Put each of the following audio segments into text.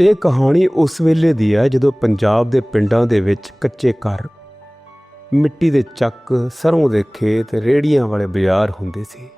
ਇਹ ਕਹਾਣੀ ਉਸ ਵੇਲੇ ਦੀ ਹੈ ਜਦੋਂ ਪੰਜਾਬ ਦੇ ਪਿੰਡਾਂ ਦੇ ਵਿੱਚ ਕੱਚੇ ਘਰ, ਮਿੱਟੀ ਦੇ ਚੱਕ ਸਰੋਂ ਦੇ ਖੇਤ ਰੇੜੀਆਂ ਵਾਲੇ ਬਾਜ਼ਾਰ ਹੁੰਦੇ ਸੀ।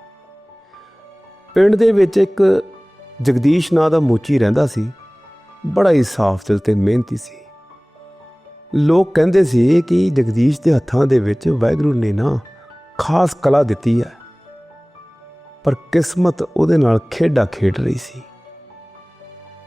ਪਿੰਡ ਦੇ ਵਿੱਚ ਇੱਕ ਜਗਦੀਸ਼ ਨਾਂ ਦਾ ਮੋਚੀ ਰਹਿੰਦਾ ਸੀ। ਬੜਾ ਹੀ ਸਾਫ਼ ਦਿਲ ਤੇ ਮਿਹਨਤੀ ਸੀ। ਲੋਕ ਕਹਿੰਦੇ ਸੀ ਕਿ ਜਗਦੀਸ਼ ਦੇ ਹੱਥਾਂ ਦੇ ਵਿੱਚ ਵਾਹਿਗੁਰੂ ਨੇ ਨਾ ਖਾਸ ਕਲਾ ਦਿੱਤੀ ਹੈ। ਪਰ ਕਿਸਮਤ ਉਹਦੇ ਨਾਲ ਖੇਡਾ ਖੇਡ ਰਹੀ ਸੀ।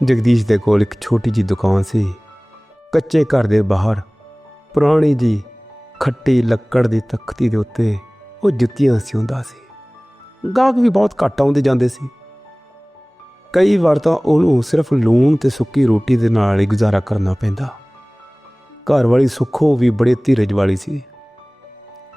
ਜਗਦੀਸ਼ ਦੇ ਕੋਲ ਇੱਕ ਛੋਟੀ ਜੀ ਦੁਕਾਨ ਸੀ। ਕੱਚੇ ਘਰ ਦੇ ਬਾਹਰ ਪੁਰਾਣੀ ਜੀ ਖੱਟੀ ਲੱਕੜ ਦੀ ਤਖਤੀ ਦੇ ਉੱਤੇ ਉਹ ਜੁੱਤੀਆਂ ਸਿਉਂਦਾ ਸੀ। ਗਾਹਕ ਵੀ ਬਹੁਤ ਘੱਟ ਆਉਂਦੇ ਜਾਂਦੇ ਸੀ। ਕਈ ਵਾਰ ਤਾਂ ਉਹਨੂੰ ਸਿਰਫ ਲੂਣ ਤੇ ਸੁੱਕੀ ਰੋਟੀ ਦੇ ਨਾਲ ਹੀ ਗੁਜ਼ਾਰਾ ਕਰਨਾ ਪੈਂਦਾ। ਘਰ ਵਾਲੀ ਸੁੱਖੋ ਵੀ ਬੜੇ ਧੀਰਜ ਵਾਲੀ ਸੀ।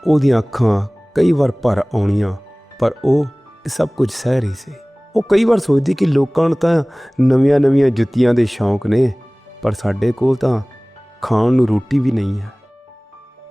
ਉਹਦੀਆਂ ਅੱਖਾਂ ਕਈ ਵਾਰ ਭਰ ਆਉਣੀਆਂ, ਪਰ ਉਹ ਸਭ ਕੁਝ ਸਹਿ ਰਹੀ ਸੀ। ਉਹ ਕਈ ਵਾਰ ਸੋਚਦੀ ਕਿ ਲੋਕਾਂ ਨੂੰ ਤਾਂ ਨਵੀਆਂ-ਨਵੀਆਂ ਜੁੱਤੀਆਂ ਦੇ ਸ਼ੌਂਕ ਨੇ, ਪਰ ਸਾਡੇ ਕੋਲ ਤਾਂ ਖਾਣ ਨੂੰ ਰੋਟੀ ਵੀ ਨਹੀਂ ਹੈ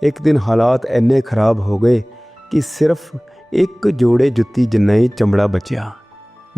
ਇੱਕ ਦਿਨ ਹਾਲਾਤ ਇੰਨੇ ਖਰਾਬ ਹੋ ਗਏ ਕਿ ਸਿਰਫ ਇੱਕ ਜੋੜੇ ਜੁੱਤੀ ਜਿੰਨਾ ਹੀ ਚਮੜਾ ਬਚਿਆ।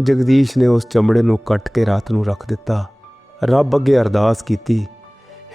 ਜਗਦੀਸ਼ ਨੇ ਉਸ ਚਮੜੇ ਨੂੰ ਕੱਟ ਕੇ ਰਾਤ ਨੂੰ ਰੱਖ ਦਿੱਤਾ। ਰੱਬ ਅੱਗੇ ਅਰਦਾਸ ਕੀਤੀ,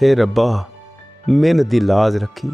ਹੇ ਰੱਬਾ, ਮਿਹਨਤ ਦੀ ਲਾਜ ਰੱਖੀ।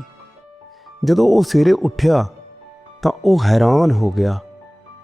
ਜਦੋਂ ਉਹ ਸਵੇਰੇ ਉੱਠਿਆ ਤਾਂ ਉਹ ਹੈਰਾਨ ਹੋ ਗਿਆ।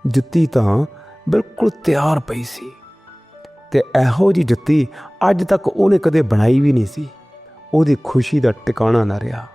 ਜੁੱਤੀ ਤਾਂ ਬਿਲਕੁਲ ਤਿਆਰ ਪਈ ਸੀ ਤੇ ਇਹੋ ਜੀ ਜੁੱਤੀ ਅੱਜ ਤੱਕ ਉਹਨੇ ਕਦੇ ਬਣਾਈ ਵੀ ਨਹੀਂ ਸੀ। ਉਹਦੀ ਖੁਸ਼ੀ ਦਾ ਟਿਕਾਣਾ ਨਾ ਰਿਹਾ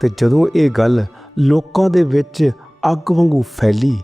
ਤੇ ਜਦੋਂ ਇਹ ਗੱਲ ਲੋਕਾਂ ਦੇ ਵਿੱਚ ਅੱਗ ਵਾਂਗੂ ਫੈਲੀ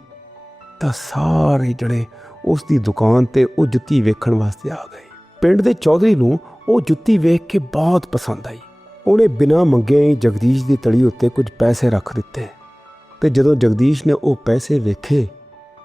ਤਾਂ ਸਾਰੇ ਜਣੇ ਉਸ ਦੀ ਦੁਕਾਨ ਤੇ ਉਹ ਜੁੱਤੀ ਵੇਖਣ ਵਾਸਤੇ ਆ ਗਏ। ਪਿੰਡ ਦੇ ਚੌਧਰੀ ਨੂੰ ਉਹ ਜੁੱਤੀ ਵੇਖ ਕੇ ਬਹੁਤ ਪਸੰਦ ਆਈ। ਉਹਨੇ ਬਿਨਾਂ ਮੰਗਿਆ ਹੀ ਜਗਦੀਸ਼ ਦੀ ਤਲੀ ਉੱਤੇ ਕੁਝ ਪੈਸੇ ਰੱਖ ਦਿੱਤੇ ਤੇ ਜਦੋਂ ਜਗਦੀਸ਼ ਨੇ ਉਹ ਪੈਸੇ ਵੇਖੇ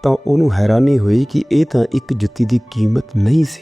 ਤਾਂ ਉਹਨੂੰ ਹੈਰਾਨੀ ਹੋਈ ਕਿ ਇਹ ਤਾਂ ਇੱਕ ਜੁੱਤੀ ਦੀ ਕੀਮਤ ਨਹੀਂ ਸੀ।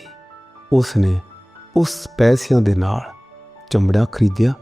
ਉਸ ਨੇ ਉਸ ਪੈਸਿਆਂ ਦੇ ਨਾਲ ਚਮੜਾ ਖਰੀਦਿਆ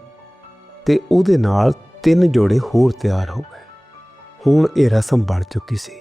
ਤੇ ਉਹਦੇ ਨਾਲ ਤਿੰਨ ਜੋੜੇ ਹੋਰ ਤਿਆਰ ਹੋ ਗਏ। ਹੁਣ ਇਹ ਰਸਮ ਬਣ ਚੁੱਕੀ ਸੀ।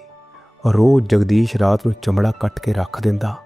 ਰੋਜ਼ ਜਗਦੀਸ਼ ਰਾਤ ਨੂੰ ਚਮੜਾ ਕੱਟ ਕੇ ਰੱਖ ਦਿੰਦਾ।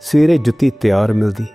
ਸਵੇਰੇ ਜੁੱਤੀ ਤਿਆਰ ਮਿਲਦੀ।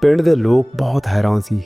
ਪਿੰਡ ਦੇ ਲੋਕ ਬਹੁਤ ਹੈਰਾਨ ਸੀ।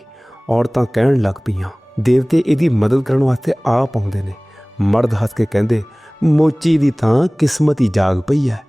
ਔਰਤਾਂ ਕਹਿਣ ਲੱਗ ਪਈਆਂ, ਦੇਵਤੇ ਇਹਦੀ ਮਦਦ ਕਰਨ ਵਾਸਤੇ ਆਪ ਆਉਂਦੇ ਨੇ। ਮਰਦ ਹੱਸ ਕੇ ਕਹਿੰਦੇ ਮੋਚੀ ਦੀ ਤਾਂ ਕਿਸਮਤ ਹੀ ਜਾਗ ਪਈ ਹੈ।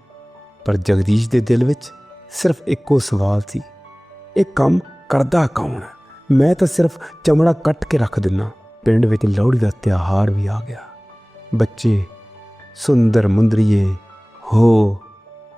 ਪਰ ਜਗਦੀਸ਼ ਦੇ ਦਿਲ ਵਿੱਚ ਸਿਰਫ ਇੱਕੋ ਸਵਾਲ ਸੀ, ਇਹ ਕੰਮ ਕਰਦਾ ਕੌਣ ਹੈ? ਮੈਂ ਤਾਂ ਸਿਰਫ ਚਮੜਾ ਕੱਟ ਕੇ ਰੱਖ ਦਿੰਨਾ। ਪਿੰਡ ਵਿੱਚ ਲੋਹੜੀ ਦਾ ਤਿਉਹਾਰ ਵੀ ਆ ਗਿਆ। ਬੱਚੇ, ਸੁੰਦਰ ਮੁੰਦਰੀਏ, ਹੋ,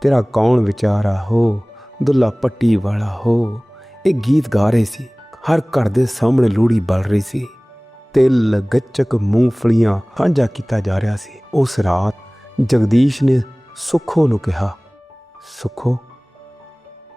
ਤੇਰਾ ਕੌਣ ਵਿਚਾਰਾ ਹੋ? ਦੁੱਲਾ ਪੱਟੀ ਵਾਲਾ ਹੋ। ਇਹ ਗੀਤ ਗਾ ਰਹੇ ਸੀ। ਹਰ ਘਰ ਦੇ ਸਾਹਮਣੇ ਲੋਹੜੀ ਬਲ ਰਹੀ ਸੀ। ਤਿਲ, ਗੱਚਕ, ਮੂੰਗਫਲੀਆਂ ਸਾਂਝਾ ਕੀਤਾ ਜਾ ਰਿਹਾ ਸੀ। ਉਸ ਰਾਤ ਜਗਦੀਸ਼ ਨੇ ਸੁਖੋ ਨੂੰ ਕਿਹਾ, ਸੁਖੋ,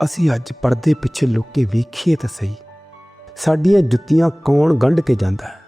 ਅਸੀਂ ਅੱਜ ਪਰਦੇ ਪਿੱਛੇ ਲੁੱਕ ਕੇ ਵੇਖੀਏ ਤਾਂ ਸਹੀ। ਸਾਡੀਆਂ ਜੁੱਤੀਆਂ ਕੌਣ ਗੰਢ ਕੇ ਜਾਂਦਾ ਹੈ?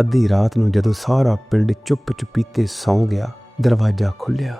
ਅੱਧੀ ਰਾਤ ਨੂੰ ਜਦੋਂ ਸਾਰਾ ਪਿੰਡ ਚੁੱਪ ਚੁਪੀਤੇ ਸੌਂ ਗਿਆ, ਦਰਵਾਜ਼ਾ ਖੁੱਲਿਆ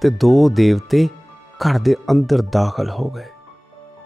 ਤੇ ਦੋ ਦੇਵਤੇ ਘਰ ਦੇ ਅੰਦਰ ਦਾਖਲ ਹੋ ਗਏ।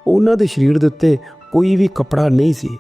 ਉਹਨਾਂ ਦੇ ਸਰੀਰ ਦੇ ਉੱਤੇ ਕੋਈ ਵੀ ਕਪੜਾ ਨਹੀਂ ਸੀ।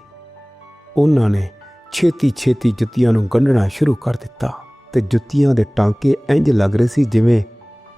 ਉਹਨਾਂ ਨੇ ਛੇਤੀ ਛੇਤੀ ਜੁੱਤੀਆਂ ਨੂੰ ਗੰਢਣਾ ਸ਼ੁਰੂ ਕਰ ਦਿੱਤਾ ਤੇ ਜੁੱਤੀਆਂ ਦੇ ਟਾਂਕੇ ਇੰਜ ਲੱਗ ਰਹੇ ਸੀ ਜਿਵੇਂ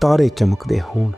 ਤਾਰੇ ਚਮਕਦੇ ਹੋਣ।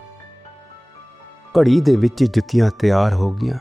ਘੜੀ ਦੇ ਵਿੱਚ ਜੁੱਤੀਆਂ ਤਿਆਰ ਹੋ ਗਈਆਂ।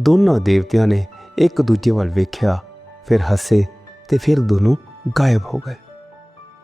ਦੋਨਾਂ ਦੇਵਤਿਆਂ ਨੇ ਇੱਕ ਦੂਜੇ ਵੱਲ ਵੇਖਿਆ, ਫਿਰ ਹੱਸੇ ਤੇ ਫਿਰ ਦੋਨੋਂ ਗਾਇਬ ਹੋ ਗਏ।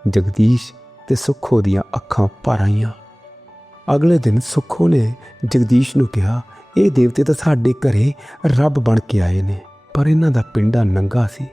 ਜਗਦੀਸ਼ ਤੇ ਸੁੱਖੋ ਦੀਆਂ ਅੱਖਾਂ ਭਰ ਆਈਆਂ। ਅਗਲੇ ਦਿਨ ਸੁੱਖੋ ਨੇ ਜਗਦੀਸ਼ ਨੂੰ ਕਿਹਾ, ਇਹ ਦੇਵਤੇ ਤਾਂ ਸਾਡੇ ਘਰੇ ਰੱਬ ਬਣ ਕੇ ਆਏ ਨੇ, ਪਰ ਇਹਨਾਂ ਦਾ ਪਿੰਡਾ ਨੰਗਾ ਸੀ।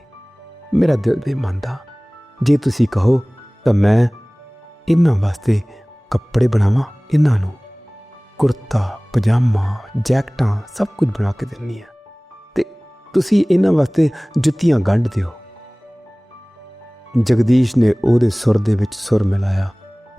ਮੇਰਾ ਦਿਲ ਦੇ ਮੰਨਦਾ। ਜੇ ਤੁਸੀਂ ਕਹੋ, ਤਾਂ ਮੈਂ ਇਹਨਾਂ ਵਾਸਤੇ ਕੱਪੜੇ ਬਣਾਵਾਂ, ਇਹਨਾਂ ਨੂੰ। ਕੁਰਤਾ ਪਜਾਮਾ, ਜੈਕਟਾਂ, ਸਭ ਕੁਝ ਬਣਾ ਕੇ ਦਿੰਨੀ ਆ ਤੇ ਤੁਸੀਂ ਇਹਨਾਂ ਵਾਸਤੇ ਜੁੱਤੀਆਂ ਗੰਢ ਦਿਓ। ਜਗਦੀਸ਼ ਨੇ ਉਹਦੇ ਸੁਰ ਦੇ ਵਿੱਚ ਸੁਰ ਮਿਲਾਇਆ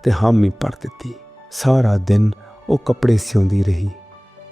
ਤੇ ਹਾਮੀ ਭਰ ਦਿੱਤੀ। ਸਾਰਾ ਦਿਨ ਉਹ ਕੱਪੜੇ ਸਿਉਂਦੀ ਰਹੀ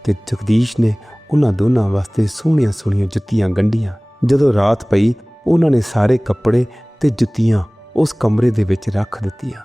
ਤੇ ਜਗਦੀਸ਼ ਨੇ ਉਹਨਾਂ ਦੋਨਾਂ ਵਾਸਤੇ ਸੋਹਣੀਆਂ ਸੋਹਣੀਆਂ ਜੁੱਤੀਆਂ ਗੰਢੀਆਂ। ਜਦੋਂ ਰਾਤ ਪਈ ਉਹਨਾਂ ਨੇ ਸਾਰੇ ਕੱਪੜੇ ਤੇ ਜੁੱਤੀਆਂ ਉਸ ਕਮਰੇ ਦੇ ਵਿੱਚ ਰੱਖ ਦਿੱਤੀਆਂ।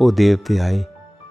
ਉਹ ਦੇਵਤੇ ਆਏ।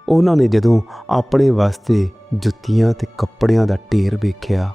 ਉਹਨਾਂ ਨੇ ਜਦੋਂ ਆਪਣੇ ਵਾਸਤੇ ਜੁੱਤੀਆਂ ਤੇ ਕੱਪੜਿਆਂ ਦਾ ਢੇਰ ਵੇਖਿਆ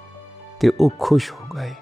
ਤੇ ਉਹ ਖੁਸ਼ ਹੋ ਗਏ।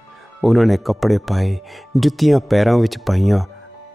ਉਹਨਾਂ ਨੇ ਕੱਪੜੇ ਪਾਏ, ਜੁੱਤੀਆਂ ਪੈਰਾਂ ਵਿੱਚ ਪਾਈਆਂ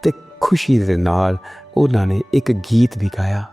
ਤੇ ਖੁਸ਼ੀ ਦੇ ਨਾਲ ਉਹਨਾਂ ਨੇ ਇੱਕ ਗੀਤ ਵੀ ਗਾਇਆ।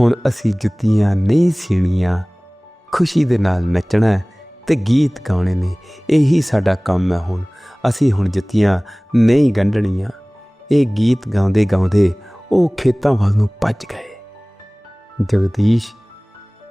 ਹੁਣ ਅਸੀਂ ਜੁੱਤੀਆਂ ਨਹੀਂ ਸੀਣੀਆਂ, ਖੁਸ਼ੀ ਦੇ ਨਾਲ ਨੱਚਣਾ ਤੇ ਗੀਤ ਗਾਉਣੇ ਨੇ। ਇਹੀ ਸਾਡਾ ਕੰਮ ਹੈ ਹੁਣ। ਅਸੀਂ ਹੁਣ ਜੁੱਤੀਆਂ, ਨਹੀਂ ਗੰਢਣੀਆਂ। ਇਹ ਗੀਤ ਗਾਉਂਦੇ ਗਾਉਂਦੇ ਉਹ ਖੇਤਾਂ ਵੱਲ ਨੂੰ ਭੱਜ ਗਏ। ਜਗਦੀਸ਼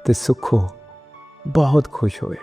ਤੇ ਸੁਖੋ ਬਹੁਤ ਖੁਸ਼ ਹੋਏ।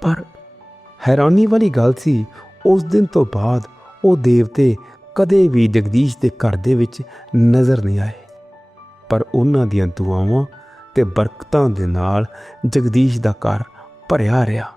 ਪਰ ਹੈਰਾਨੀ ਵਾਲੀ ਗੱਲ ਸੀ, ਉਸ ਦਿਨ ਤੋਂ ਬਾਅਦ ਉਹ ਦੇਵਤੇ ਕਦੇ ਵੀ ਜਗਦੀਸ਼ ਦੇ ਘਰ ਦੇ ਵਿੱਚ ਨਜ਼ਰ ਨਹੀਂ ਆਏ। ਪਰ ਉਹਨਾਂ ਦੀਆਂ ਦੁਆਵਾਂ ਤੇ ਬਰਕਤਾਂ ਦੇ ਨਾਲ ਜਗਦੀਸ਼ ਦਾ ਘਰ ਭਰਿਆ ਰਿਹਾ।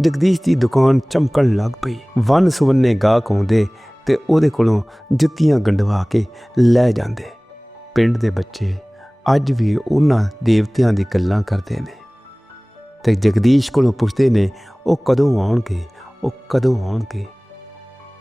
ਜਗਦੀਸ਼ ਦੀ ਦੁਕਾਨ ਚਮਕਣ ਲੱਗ ਪਈ। ਵਨ ਸੁਵੰਨੇ ਗਾਹਕ ਆਉਂਦੇ ਤੇ ਉਹਦੇ ਕੋਲੋਂ ਜੁੱਤੀਆਂ ਗੰਡਵਾ ਕੇ ਲੈ ਜਾਂਦੇ। ਪਿੰਡ ਦੇ ਬੱਚੇ ਅੱਜ ਵੀ ਉਹਨਾਂ ਦੇਵਤਿਆਂ ਦੀ ਗੱਲਾਂ ਕਰਦੇ ਨੇ। ਤੇ ਜਗਦੀਸ਼ ਕੋਲੋਂ ਪੁੱਛਦੇ ਨੇ, ਉਹ ਕਦੋਂ ਆਉਣਗੇ? ਉਹ ਕਦੋਂ ਆਉਣਗੇ?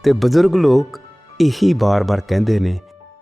ਤੇ ਬਜ਼ੁਰਗ ਲੋਕ ਇਹੀ ਬਾਰ-ਬਾਰ ਕਹਿੰਦੇ ਨੇ,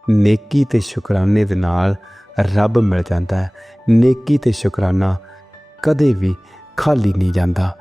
ਨੇਕੀ ਤੇ ਸ਼ੁਕਰਾਨੇ ਦੇ ਨਾਲ ਰੱਬ ਮਿਲ ਜਾਂਦਾ ਹੈ। ਨੇਕੀ ਤੇ ਸ਼ੁਕਰਾਨਾ ਕਦੇ ਵੀ ਖਾਲੀ ਨਹੀਂ ਜਾਂਦਾ।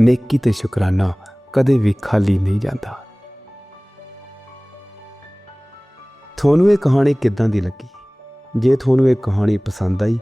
ਨੇਕੀ ਤੇ ਸ਼ੁਕਰਾਨਾ ਕਦੇ ਵੀ ਖਾਲੀ ਨਹੀਂ ਜਾਂਦਾ। ਤੁਹਾਨੂੰ ਇਹ ਕਹਾਣੀ ਕਿੱਦਾਂ ਦੀ ਲੱਗੀ? ਜੇ ਤੁਹਾਨੂੰ ਇਹ ਕਹਾਣੀ ਪਸੰਦ ਆਈ,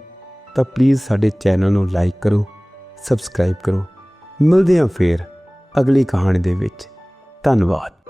ਤਾਂ ਪਲੀਜ਼ ਸਾਡੇ ਚੈਨਲ ਨੂੰ ਲਾਈਕ ਕਰੋ ਸਬਸਕ੍ਰਾਈਬ ਕਰੋ। ਮਿਲਦੇ ਹਾਂ ਫੇਰ ਅਗਲੀ ਕਹਾਣੀ ਦੇ ਵਿੱਚ। ਧੰਨਵਾਦ।